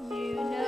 You know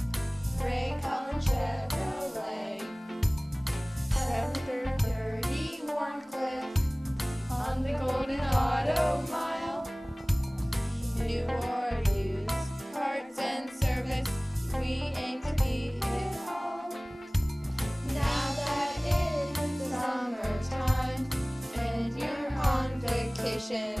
if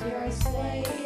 you're is in